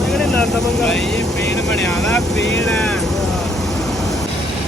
ਕਿਹੜੇ ਨਾਲ ਦਵਾਂਗਾ ਭਾਈ ਪੀਣ ਬਣਿਆ ਦਾ ਪੀਣ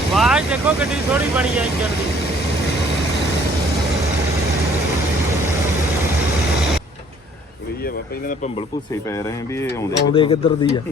ਆਵਾਜ਼ ਦੇਖੋ ਗੱਡੀ ਥੋੜੀ ਬਣੀ ਆ ਇੰਜਨ ਦੀ। ਵੀ ਆ ਪਹਿਲਾਂ ਤਾਂ ਭੰਬਲ ਭੁੱਸੇ ਪੈ ਰਹੇ ਵੀ ਇਹ ਆਉਂਦੇ ਆਉਂਦੇ ਕਿੱਧਰ ਦੀ ਆ?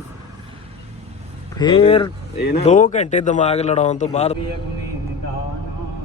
ਫੇਰ ਇਹ ਨਾ 2 ਘੰਟੇ ਦਿਮਾਗ ਲੜਾਉਣ ਤੋਂ ਬਾਅਦ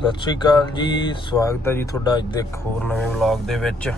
ਸਤਿ ਸ਼੍ਰੀ ਅਕਾਲ ਜੀ ਸਵਾਗਤ ਹੈ ਜੀ ਤੁਹਾਡਾ ਅੱਜ ਦੇ ਇੱਕ ਹੋਰ ਨਵੇਂ ਵਲੌਗ ਦੇ ਵਿੱਚ।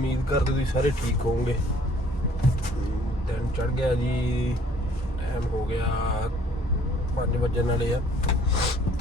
ਉਮੀਦ ਕਰਦੇ ਤੁਸੀਂ ਸਾਰੇ ਠੀਕ ਹੋਵੋਗੇ। ਦਿਨ ਚੜ ਗਿਆ ਜੀ ਟਾਈਮ ਹੋ ਗਿਆ 5 ਵਜੇ ਨਾਲੇ ਆ।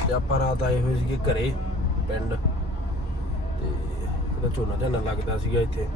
ਤੇ ਆਪਾਂ ਰਾਤ ਆਏ ਹੋਏ ਸੀਗੇ ਘਰੇ, ਪਿੰਡ। ਤੇ ਇਹਦਾ ਝੋਨਾ ਝਾਨਾ ਲੱਗਦਾ ਸੀਗਾ ਇੱਥੇ।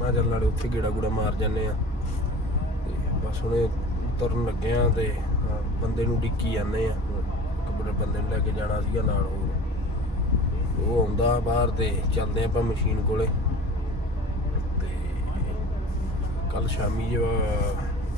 ਮੈਂ ਚੱਲ ਨਾਲੇ ਉੱਥੇ ਗੇੜਾ ਗੂੜਾ ਮਾਰ ਜਾਂਦੇ ਆ। ਤੇ ਬਸ ਹੁਣੇ ਤੁਰਨ ਲੱਗੇ ਆ ਤੇ ਬੰਦੇ ਨੂੰ ਡਿੱਕੀ ਜਾਂਦੇ ਆ। ਇੱਕ ਬੰਦੇ ਨੂੰ ਲੈ ਕੇ ਜਾਣਾ ਸੀਗਾ ਨਾਲ ਹੋਰ। ਉਹ ਆਉਂਦਾ ਬਾਹਰ ਤੇ ਚੱਲਦੇ ਆਪਾਂ ਮਸ਼ੀਨ ਕੋਲੇ ਤੇ ਕੱਲ ਸ਼ਾਮੀ ਜੋ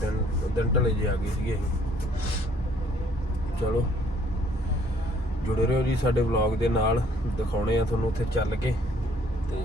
ਦਿਨ ਦਿਨ ਢਲੇ ਜੇ ਆ ਗਏ ਸੀਗੇ ਅਸੀਂ। ਚਲੋ, ਜੁੜੇ ਰਹੋ ਜੀ ਸਾਡੇ ਵਲੌਗ ਦੇ ਨਾਲ, ਦਿਖਾਉਣੇ ਆ ਤੁਹਾਨੂੰ ਉੱਥੇ ਚੱਲ ਕੇ। ਤੇ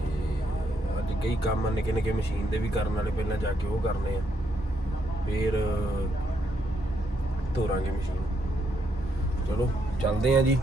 ਅੱਜ ਕਈ ਕੰਮ ਆ ਨਿੱਕੇ ਨਿੱਕੇ ਮਸ਼ੀਨ ਦੇ ਵੀ ਕਰਨ ਵਾਲੇ, ਪਹਿਲਾਂ ਜਾ ਕੇ ਉਹ ਕਰਨੇ ਆ। ਫਿਰ ਤੋਰਾਂਗੇ ਮਸ਼ੀਨ। ਚਲੋ, ਚੱਲਦੇ ਆ ਜੀ,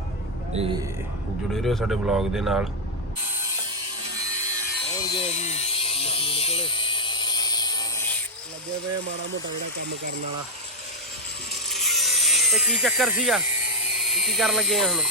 ਤੇ ਜੁੜੇ ਰਹੋ ਸਾਡੇ ਵਲੌਗ ਦੇ ਨਾਲ। ਹੋਰ ਗਿਆ ਜੀ, ਮਸ਼ੀਨ ਕੋਲੇ। ਲੱਗੇ ਆ ਮਾੜਾ ਮੋਟਾ ਜਿਹੜਾ ਕੰਮ ਕਰਨ ਵਾਲਾ। ਤੇ ਕੀ ਚੱਕਰ ਸੀਗਾ? ਕੀ ਕਰਨ ਲੱਗੇ ਆ ਹੁਣ?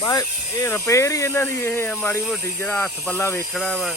ਬਾ ਇਹ ਰਿਪੇਅਰ ਹੀ ਇਹਨਾਂ ਦੀ ਇਹ ਹੈ ਮਾੜੀ ਮੋਟੀ ਜਿਹੜਾ ਹੱਥ ਪੱਲਾ ਵੇਖਣਾ ਵਾ।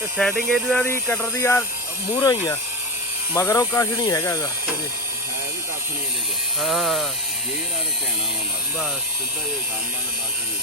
ਤੇ ਸੈਟਿੰਗ ਇਹਨਾਂ ਦੀ ਕਟਰ ਦੀ ਯਾਰ ਮੂਹਰੋਂ ਹੀ ਆ। ਮਗਰੋਂ ਕੁਛ ਨਹੀਂ ਹੈਗਾਗਾ। ਇਹਦੇ। ਹੈ। ਵੀ ਕੱਖ ਨਹੀਂ ਇਹਦੇ ਚ ਹਾਂ ਗੇਰ ਵਾਲੇ ਕਹਿਣਾ ਵਾ ਬਸ ਸਿੱਧਾ ਜਿਹਾ ਸਾਹਮਣਾ ਦੇ ਬਾਕੀ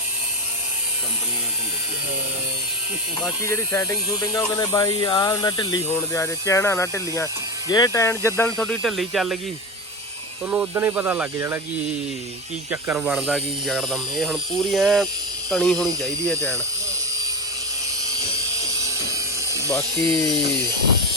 ਕੰਪਨੀਆਂ ਨੇ ਢਿੱਲੇ ਬਾਕੀ ਜਿਹੜੀ ਸੈਟਿੰਗ ਸ਼ੂਟਿੰਗ ਆ, ਉਹ ਕਹਿੰਦੇ ਬਾਈ ਆਹ ਨਾ ਢਿੱਲੀ ਹੋਣ ਦੇ ਦਿਆ ਜੇ ਚੈਣਾ ਨਾ ਢਿੱਲੀਆਂ। ਜੇ ਟੈਨ ਜਿੱਦਣ ਤੁਹਾਡੀ ਢਿੱਲੀ ਚੱਲ ਗਈ, ਤੁਹਾਨੂੰ ਉਦੋਂ ਹੀ ਪਤਾ ਲੱਗ ਜਾਣਾ ਕਿ ਕੀ ਚੱਕਰ ਬਣਦਾ, ਕੀ ਜਗੜਦਮ ਇਹ ਹੁਣ ਪੂਰੀ ਐ ਤਣੀ ਹੋਣੀ ਚਾਹੀਦੀ ਹੈ ਚੈਨ। ਬਾਕੀ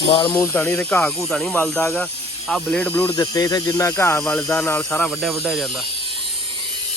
ਮਾਲ ਮੂਲ ਤਣੀ ਤੇ ਘਾਹ ਘੂ ਤਣੀ ਮਲਦਾਗਾ। ਆ ਬਲੇਡ ਬਲੂਡ ਦਿੱਤੇ ਇਥੇ, ਜਿੰਨਾ ਘਾਹ ਵਲਦਾ ਨਾਲ ਸਾਰਾ ਵੱਡਿਆ ਵੱਡਿਆ ਜਾਂਦਾ।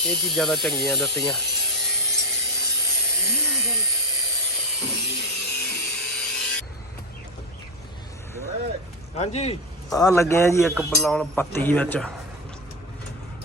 ਇਹ ਚੀਜ਼ਾਂ ਤਾਂ ਚੰਗੀਆਂ ਦਿੱਤੀਆਂ। ਹਾਂਜੀ। ਆ ਲੱਗੇ ਆ ਜੀ ਇੱਕ ਬਲਾਉਣ ਪੱਤੀ ਵਿੱਚ।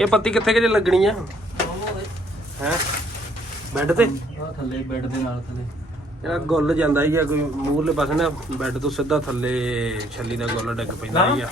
ਇਹ ਪੱਤੀ ਕਿੱਥੇ ਕਿਤੇ ਲੱਗਣੀ ਆ? ਹੈ? ਬੈੱਡ ਤੇ? ਆ ਥੱਲੇ ਬੈੱਡ ਦੇ ਨਾਲ ਥੱਲੇ। ਜਿਹੜਾ ਗੁੱਲ ਜਾਂਦਾ ਹੀ ਆ ਕੋਈ ਮੂਹਰਲੇ ਪਾਸੇ ਨਾ ਬੈੱਡ ਤੋਂ ਸਿੱਧਾ ਥੱਲੇ ਛੱਲੀ ਦਾ ਗੁੱਲ ਡਿੱਗ ਪੈਂਦਾ ਹੀ ਆ।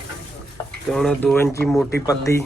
ਤੇ ਹੁਣ 2 ਇੰਚੀ ਮੋਟੀ ਪੱਤੀ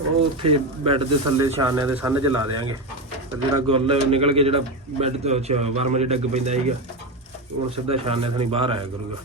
ਉਹ ਉੱਥੇ ਬੈੱਡ ਦੇ ਥੱਲੇ ਛਾਨਿਆਂ ਦੇ ਸੰਨ ਚ ਲਾ ਦੇਾਂਗੇ ਤੇ ਜਿਹੜਾ ਗੁੱਲ ਨਿਕਲ ਕੇ ਜਿਹੜਾ ਬੈੱਡ ਤੋਂ ਵਰਮ ਜਿਹਾ ਡਿੱਗ ਪੈਂਦਾ ਸੀਗਾ ਉਹ ਸਿੱਧਾ ਛਾਨਿਆਂ ਥਣੀ ਬਾਹਰ ਆਇਆ ਕਰੂਗਾ।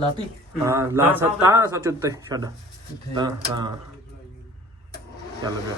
ਲਾਤੀ? ਹਾਂ ਲਾ ਸੱਤਾ ਸੱਚ ਉੱਤੇ ਛੱਡ। ਹਾਂ ਹਾਂ। ਚੱਲ ਪਿਆ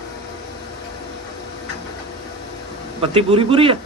ਪੱਤੀ ਪੂਰੀ ਪੂਰੀ ਆ?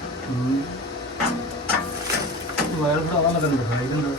ਵਾਇਰ ਭਰਾਵਾ ਲੱਗਣ ਦਿਖਾਈ ਦਿੰਦਾ।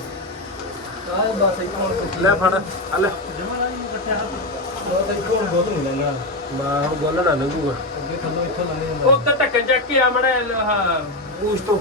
ਆਹ ਬਸ ਇੱਕ ਹੋਰ ਲੈ ਫੜ ਆ ਲੈ। ਉਹ ਤਾਂ ਇੱਕ ਹੋਰ ਗੋਲ ਨਹੀਂ ਲੈਣਾ ਬਾ ਹੁਣ ਗੋਲ ਨਾ ਲੱਗੂਗਾ ਅੱਗੇ ਥੱਲੋਂ ਇੱਥੋਂ ਲਾਣੇ ਜਾਂਦਾ। ਉਹ ਤਾਂ ਢੱਕਣ ਚੱਕ ਕੇ ਆ ਮੜਾ ਹਾਂ ਪੂਛ ਤੋਂ।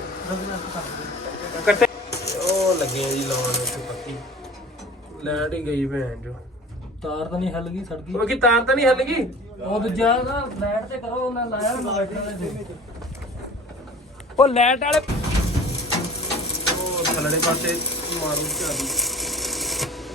ਕੱਟੇ ਉਹ ਲੱਗੇ ਆ ਜੀ ਲਾਉਣ ਉੱਤੇ ਪੱਤੀ ਲੈਟ ਹੀ ਗਈ ਭੈਣ ਜੋ ਤਾਰ ਤਾਂ ਨਹੀਂ ਹੱਲ ਗਈ ਸੜ ਗਈ। ਉਹ ਕੀ ਤਾਰ ਤਾਂ ਨਹੀਂ ਹੱਲ ਗਈ ਉਹ ਦੂਜਾ ਨਾ ਲਾਈਟ ਤੇ ਕਰੋ ਉਹਨਾਂ ਲਾਇਆ ਇਨਵਰਟਰ ਵਾਲੇ ਤੇ। ਉਹ ਲੈਟ ਵਾਲੇ ਉਹ ਥੱਲੜੇ ਪਾਸੇ ਮਾਰੂ ਝਾੜੀ।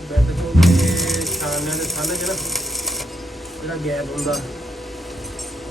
ਬੈੱਡ ਤੋਂ ਤੇ ਛਾਨਿਆਂ ਦੇ ਸਾਹਮਣੇ ਜਿਹੜਾ ਜਿਹੜਾ ਗੈਪ ਹੁੰਦਾ।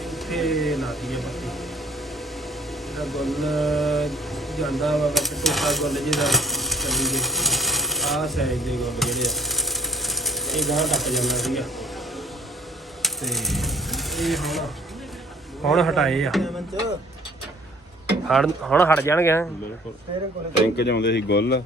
ਇੱਥੇ ਲਾਤੀ ਹੈ ਬੱਤੀ ਜਿਹੜਾ ਗੁੱਲ ਜਾਂਦਾ ਵਾ ਵਿੱਚ ਟੋਟਾ ਗੁੱਲ ਜਿਹਦਾ ਚੱਲੀ ਦੇ ਆਹ ਸਾਈਜ਼ ਦੇ ਗੁੱਲ ਜਿਹੜੇ ਆ ਇਹ ਗਾਂ ਟੱਪ ਜਾਂਦਾ ਸੀਗਾ। ਤੇ ਇਹ ਹੁਣ ਹੁਣ ਹਟਾਏ ਆ। ਹੜ ਹੁਣ ਹਟ ਜਾਣਗੇ। ਬਿਲਕੁਲ। ਟੈਂਕ ਚ ਆਉਂਦੇ ਸੀ ਗੁੱਲ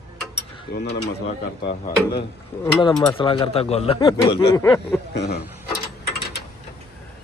ਤੇ ਉਹਨਾਂ ਦਾ ਮਸਲਾ ਕਰਤਾ ਹੱਲ। ਉਹਨਾਂ ਦਾ ਮਸਲਾ ਕਰਤਾ ਗੁੱਲ। ਗੁੱਲ।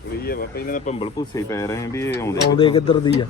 ਵੀ ਆ ਪਹਿਲਾਂ ਤਾਂ ਭੰਬਲ ਭੁੱਸੇ ਪੈ ਰਹੇ ਵੀ ਇਹ ਆਉਂਦੇ ਆਉਂਦੇ ਕਿੱਧਰ ਦੀ ਆ?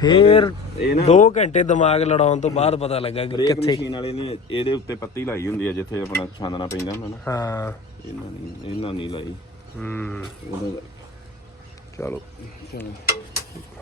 ਫੇਰ ਇਹ ਨਾ 2 ਘੰਟੇ ਦਿਮਾਗ ਲੜਾਉਣ ਤੋਂ ਬਾਅਦ ਪਤਾ ਲੱਗਾ ਕਿ ਬ੍ਰੇਕ ਕਿੱਥੇ ਮਸ਼ੀਨ ਵਾਲੇ ਨੇ ਇਹਦੇ ਉੱਤੇ ਪੱਤੀ ਲਾਈ ਹੁੰਦੀ ਆ ਜਿੱਥੇ ਆਪਣਾ ਛਾਨਣਾ ਪੈਂਦਾ ਹੁੰਦਾ ਨਾ। ਹਾਂ। ਇਹਨਾਂ ਨੇ ਇਹਨਾਂ ਨਹੀਂ ਲਾਈ। ਹੂੰ। ਉਹਦਾ ਚਲੋ। ਚਲੋ।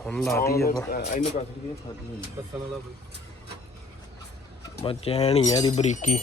ਹੁਣ ਲਾਤੀ ਆਪਾਂ। ਇਹਨੂੰ ਕੱਸ ਕੇ ਖਾਦੀ ਦੱਸਣ ਵਾਲਾ ਬਚੈਣ ਹੀ ਆ ਦੀ ਬਰੀਕੀ।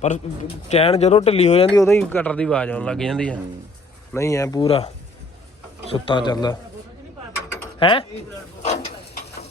ਪਰ ਚੈਨ ਜਦੋਂ ਢਿੱਲੀ ਹੋ ਜਾਂਦੀ ਉਦੋਂ ਹੀ ਕਟਰ ਦੀ ਆਵਾਜ਼ ਆਉਣ ਲੱਗ ਜਾਂਦੀ ਆ। ਨਹੀਂ ਐ ਪੂਰਾ। ਸੁੱਤਾ ਚੱਲਦਾ। ਹੈ?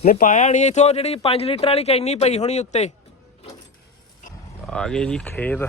ਨੇ ਪਾਇਆ ਨਹੀਂ ਇਥੋਂ, ਜਿਹੜੀ 5 ਲੀਟਰ ਵਾਲੀ ਕੈਨੀ ਪਈ ਹੋਣੀ ਉੱਤੇ। ਆ ਗਏ ਜੀ ਖੇਤ,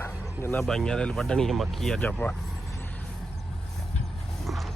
ਜਿੰਨਾ ਬਾਈਆਂ ਦੇ ਵੱਢਣੀ ਹੈ ਮੱਕੀ ਅੱਜ ਆਪਾਂ।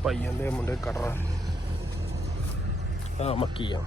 ਪਾਈ ਜਾਂਦੇ ਆ ਮੁੰਡੇ ਕਟਰ ਆ ਮੱਕੀ ਆ।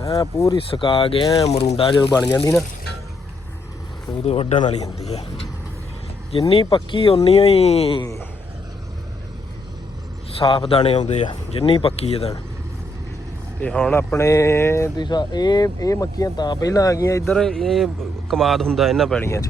ਆ ਪੂਰੀ ਸੁਕਾ ਗਿਆ ਮਰੁੰਡਾ ਜਦੋਂ ਬਣ ਜਾਂਦੀ ਨਾ, ਉਦੋਂ ਵੱਢਣ ਵਾਲੀ ਹੁੰਦੀ ਹੈ ਜਿੰਨੀ ਪੱਕੀ ਉਨੀ ਹੀ ਸਾਫ਼ ਦਾਣੇ ਆਉਂਦੇ ਆ, ਜਿੰਨੀ ਪੱਕੀ ਹੈ ਦਾਣੇ। ਤੇ ਹੁਣ ਆਪਣੇ ਤੁਸੀਂ ਇਹ ਇਹ ਮੱਕੀਆਂ ਤਾਂ ਪਹਿਲਾਂ ਆ ਗਈਆਂ, ਇੱਧਰ ਇਹ ਕਮਾਦ ਹੁੰਦਾ ਇਹਨਾਂ ਪੈਲੀਆਂ 'ਚ।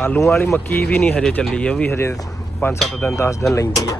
ਆਲੂਆਂ ਵਾਲੀ ਮੱਕੀ ਵੀ ਨਹੀਂ ਹਜੇ ਚੱਲੀ, ਉਹ ਵੀ ਹਜੇ 5-7 ਦਿਨ 10 ਦਿਨ ਲੈਂਦੀ ਆ।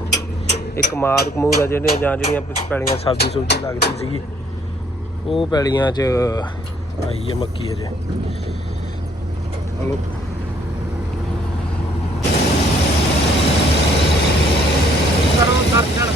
ਇਹ ਕਮਾਦ ਕਮੂਦ ਆ ਜਿਹੜੇ, ਜਾਂ ਜਿਹੜੀਆਂ ਪੈਲੀਆਂ ਸਬਜ਼ੀ ਸੁਬਜ਼ੀ ਲੱਗਦੀ ਸੀਗੀ, ਉਹ ਪੈਲੀਆਂ 'ਚ ਆਈ ਹੈ ਮੱਕੀ ਹਜੇ। ਹਲੋ ਕਰੋ ਦਰਸ਼ਨ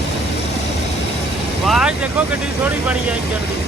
ਆਵਾਜ਼ ਦੇਖੋ ਗੱਡੀ ਥੋੜੀ ਬਣੀ ਹੈ ਇੰਜਣ ਦੀ।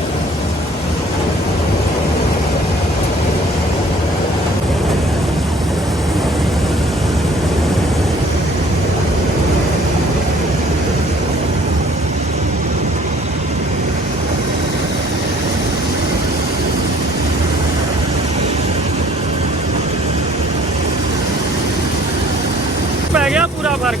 ਪੈ ਫ਼ਰਕ।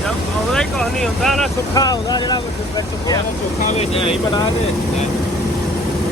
ਜਦ ਆਉਂਦਾ ਹੀ ਕੁਛ ਨਹੀਂ ਹੁੰਦਾ, ਨਾ ਸੁੱਖਾ ਆਉਂਦਾ ਜਿਹੜਾ ਵਿੱਚ ਚੁੱਕਿਆ। ਚੋਖਾ ਵਿੱਚ ਹੀ ਬਣਾ ਕੇ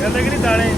ਕਹਿੰਦੇ ਕਿ ਨਹੀਂ ਦਾਣੇ?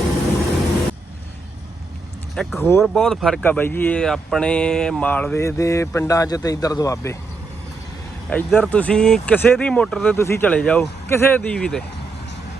ਇੱਕ ਹੋਰ ਬਹੁਤ ਫ਼ਰਕ ਆ ਬਾਈ ਜੀ, ਇਹ ਆਪਣੇ ਮਾਲਵੇ ਦੇ ਪਿੰਡਾਂ 'ਚ ਤੇ ਇੱਧਰ ਦੁਆਬੇ। ਇੱਧਰ ਤੁਸੀਂ ਕਿਸੇ ਦੀ ਮੋਟਰ ਤੇ ਤੁਸੀਂ ਚਲੇ ਜਾਓ, ਕਿਸੇ ਦੀ ਵੀ ਤੇ।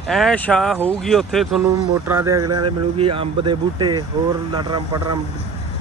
ਐ ਛਾ ਹੋਊਗੀ, ਉੱਥੇ ਤੁਹਾਨੂੰ ਮੋਟਰਾਂ ਦੇ ਅਗਲਿਆਂ ਦੇ ਮਿਲੂਗੀ, ਅੰਬ ਦੇ ਬੂਟੇ, ਹੋਰ ਲਟਰਮ ਪਟਰਮ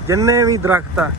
ਜਿੰਨੇ ਵੀ ਦਰਖਤ ਆ,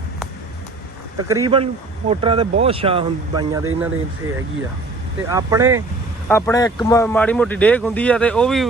ਤਕਰੀਬਨ ਮੋਟਰਾਂ ਤੇ ਬਹੁਤ ਛਾਂ ਹੁੰ ਬਾਈਆਂ ਦੇ ਇਹਨਾਂ ਦੇ ਇੱਥੇ ਹੈਗੀ ਆ। ਤੇ ਆਪਣੇ ਆਪਣੇ ਇੱਕ ਮਾ- ਮਾੜੀ ਮੋਟੀ ਡੇਕ ਹੁੰਦੀ ਆ ਤੇ ਉਹ ਵੀ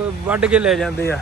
ਵੱਢ ਕੇ ਲੈ ਜਾਂਦੇ ਆ।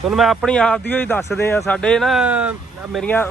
ਤੁਹਾਨੂੰ ਮੈਂ ਆਪਣੀ ਆਪ ਦੀ ਹੀ ਦੱਸਦੇ ਆ, ਸਾਡੇ ਨਾ, ਮੇਰੀਆਂ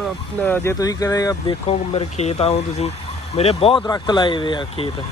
ਜੇ ਤੁਸੀਂ ਕਦੇ ਵੇਖੋ ਮੇਰੇ ਖੇਤ ਆਓ ਤੁਸੀਂ, ਮੇਰੇ ਬਹੁਤ ਦਰਖਤ ਲਾਏ ਹੋਏ ਆ ਖੇਤ।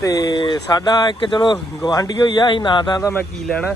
ਤੇ ਸਾਡਾ ਇੱਕ ਚਲੋ ਗਵਾਂਢੀ ਹੋਈ ਆ, ਅਸੀਂ ਨਾਂ ਤਾਂ ਮੈਂ ਕੀ ਲੈਣਾ।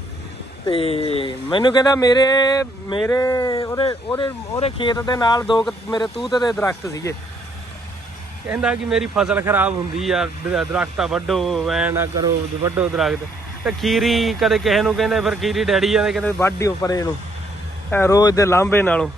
ਤੇ ਮੈਨੂੰ ਕਹਿੰਦਾ ਮੇਰੇ ਮੇਰੇ ਉਹਦੇ ਉਹਦੇ ਉਹਦੇ ਖੇਤ ਦੇ ਨਾਲ ਦੋ ਕੁ ਮੇਰੇ ਤੂਤ ਦੇ ਦਰਖਤ ਸੀਗੇ। ਕਹਿੰਦਾ ਕਿ ਮੇਰੀ ਫਸਲ ਖਰਾਬ ਹੁੰਦੀ ਆ, ਦ- ਦਰਖਤਾਂ ਵੱਢੋ, ਐ ਨਾ ਕਰੋ, ਵੱਢੋ ਦਰਖਤ। ਤੇ ਖੀਰੀ ਕਦੇ ਕਿਸੇ ਨੂੰ ਕਹਿੰਦੇ, ਫਿਰ ਖੀਰੀ ਡੈਡੀ ਜਾਂਦੇ ਕਹਿੰਦੇ ਵੱਢਿਓ ਪਰੇ ਨੂੰ ਰੋਜ਼ ਦੇ ਲਾਂਬੇ ਨਾਲੋਂ।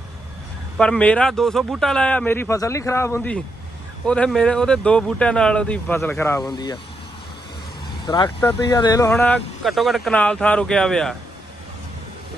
ਪਰ ਮੇਰਾ 200 ਬੂਟਾ ਲਾਇਆ, ਮੇਰੀ ਫਸਲ ਨਹੀਂ ਖਰਾਬ ਹੁੰਦੀ। ਉਹਦੇ ਮੇਰੇ, ਉਹਦੇ ਦੋ ਬੂਟਿਆਂ ਨਾਲ ਉਹਦੀ ਫਸਲ ਖਰਾਬ ਹੁੰਦੀ ਆ। ਦਰਖਤ ਤੁਸੀਂ ਆ ਦੇਖ ਲਓ, ਹੁਣ ਘੱਟੋ ਘੱਟ ਕਨਾਲ ਥਾਂ ਰੁਕਿਆ ਹੋਇਆ।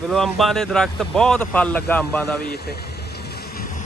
ਬਿਲੋ ਅੰਬਾਂ ਦੇ ਦਰਖਤ ਬਹੁਤ ਫਲ ਲੱਗਾ ਅੰਬਾਂ ਦਾ ਵੀ ਇੱਥੇ।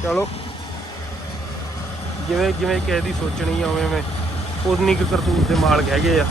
ਚਲੋ। ਜਿਵੇਂ ਜਿਵੇਂ ਕਿਸੇ ਦੀ ਸੋਚਣੀ ਆ, ਉਵੇਂ ਉਵੇਂ। ਉਨੀ ਕੁ ਕਰਤੂਤ ਦੇ ਮਾਲਕ ਹੈਗੇ ਆ।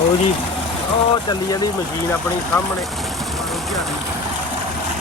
ਆਓ ਜੀ। ਉਹ ਚੱਲੀ ਜਾਂਦੀ ਮਸ਼ੀਨ ਆਪਣੀ ਸਾਹਮਣੇ।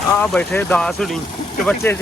ਆ ਬੈਠੇ ਦਾਸ ਹੁਣੀ ਤੇ ਬੱਚੇ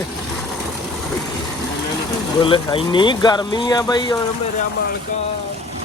ਬੋਲੇ ਇੰਨੀ ਗਰਮੀ ਆ ਬਈ ਓਏ ਮੇਰਾ ਮਾਲਕਾ।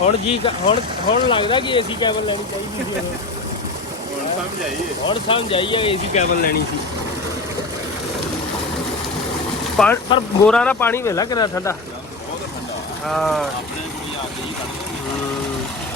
ਹੁਣ ਜੀ ਹੁਣ ਹੁਣ ਲੱਗਦਾ ਕਿ ਏਸੀ ਕੈਬਨ ਲੈਣੀ ਚਾਹੀਦੀ ਸੀ। ਹੁਣ। ਸਮਝ ਆਈ ਹੁਣ ਸਮਝ ਆਈ ਆ ਏਸੀ ਕੈਬਨ ਲੈਣੀ ਸੀ। ਪਰ ਗੋਰਾ ਦਾ ਪਾਣੀ ਵੇਲਾ ਕਿੰਨਾ ਠੰਡਾ। ਬਹੁਤ ਠੰਡਾ। ਹਾਂ। ਆਪਣੇ ਕੋਈ ਆ ਗਈ।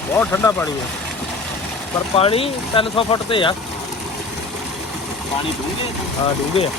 ਬਹੁਤ ਠੰਡਾ ਪਾਣੀ ਆ। ਪਰ ਪਾਣੀ 300 ਫੁੱਟ ਤੇ ਆ। ਪਾਣੀ ਡੂੰਘੇ ਹਾਂ ਡੂੰਘੇ ਆ।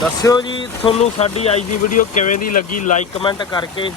ਦੱਸਿਓ ਜੀ ਤੁਹਾਨੂੰ ਸਾਡੀ ਅੱਜ ਦੀ ਵੀਡੀਓ ਕਿਵੇਂ ਦੀ ਲੱਗੀ? ਲਾਈਕ ਕਮੈਂਟ ਕਰਕੇ।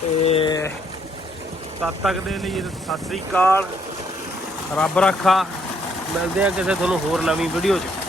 ਤੇ ਤਦ ਤੱਕ ਦੇ ਲਈ ਸਤਿ ਸ੍ਰੀ ਅਕਾਲ। ਰੱਬ ਰੱਖਾ। ਮਿਲਦੇ ਆ ਕਿਸੇ ਤੁਹਾਨੂੰ ਹੋਰ ਨਵੀਂ ਵੀਡੀਓ 'ਚ।